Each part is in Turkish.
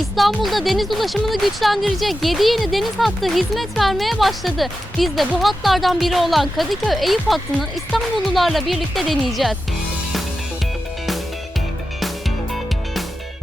İstanbul'da deniz ulaşımını güçlendirecek 7 yeni deniz hattı hizmet vermeye başladı. Biz de bu hatlardan biri olan Kadıköy-Eyüp hattını İstanbullularla birlikte deneyeceğiz.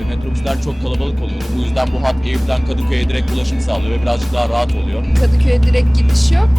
Metrobüsler çok kalabalık oluyordu. Bu yüzden bu hat Eyüp'ten Kadıköy'e direkt ulaşım sağlıyor ve birazcık daha rahat oluyor. Kadıköy'e direkt gidiş yok.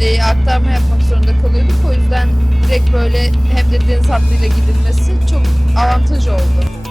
E, aktarma yapmak zorunda kalıyorduk. O yüzden direkt böyle hem de deniz hattıyla gidilmesi çok avantaj oldu.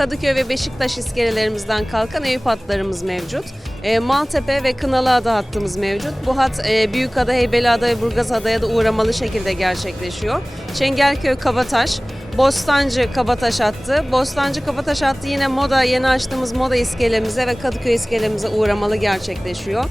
Kadıköy ve Beşiktaş iskelelerimizden kalkan Eyüp hatlarımız mevcut. E, Maltepe ve Kınalıada hattımız mevcut. Bu hat e, Büyükada, Heybeliada ve Burgazada'ya da uğramalı şekilde gerçekleşiyor. Çengelköy, Kabataş, Bostancı, Kabataş hattı. Bostancı, Kabataş hattı yine Moda, yeni açtığımız Moda iskelemize ve Kadıköy iskelemize uğramalı gerçekleşiyor.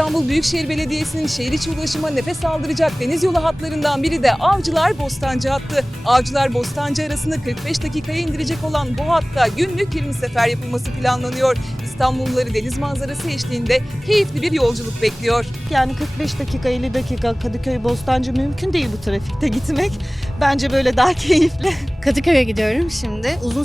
İstanbul Büyükşehir Belediyesi'nin şehir içi ulaşıma nefes aldıracak deniz yolu hatlarından biri de Avcılar Bostancı hattı. Avcılar Bostancı arasını 45 dakikaya indirecek olan bu hatta günlük 20 sefer yapılması planlanıyor. İstanbulluları deniz manzarası eşliğinde keyifli bir yolculuk bekliyor. Yani 45 dakika 50 dakika Kadıköy Bostancı mümkün değil bu trafikte gitmek. Bence böyle daha keyifli. Kadıköy'e gidiyorum şimdi. Uzun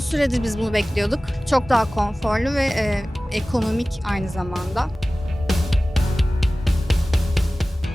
süredir biz bunu bekliyorduk. Çok daha konforlu ve e, ekonomik aynı zamanda.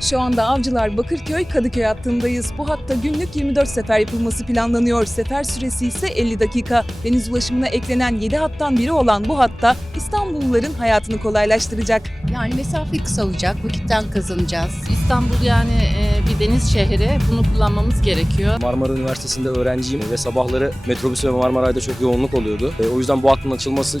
Şu anda Avcılar Bakırköy Kadıköy hattındayız. Bu hatta günlük 24 sefer yapılması planlanıyor. Sefer süresi ise 50 dakika. Deniz ulaşımına eklenen 7 hattan biri olan bu hatta İstanbulluların hayatını kolaylaştıracak. Yani mesafe kısalacak, vakitten kazanacağız. İstanbul yani e, bir deniz şehri, bunu kullanmamız gerekiyor. Marmara Üniversitesi'nde öğrenciyim ve sabahları metrobüs ve Marmaray'da çok yoğunluk oluyordu. E, O yüzden bu hattın açılması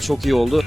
çok iyi oldu.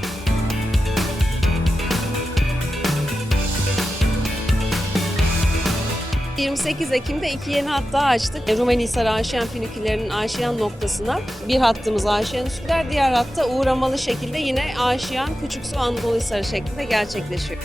28 Ekim'de iki yeni hat daha açtık. E, Rumelihisar Aşiyan Finikülerinin Aşiyan noktasına bir hattımız Aşiyan Üsküdar, diğer hatta uğramalı şekilde yine Aşiyan Küçüksu Anadolu Hisarı şeklinde gerçekleşiyor.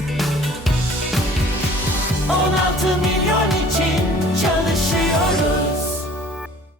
16 milyon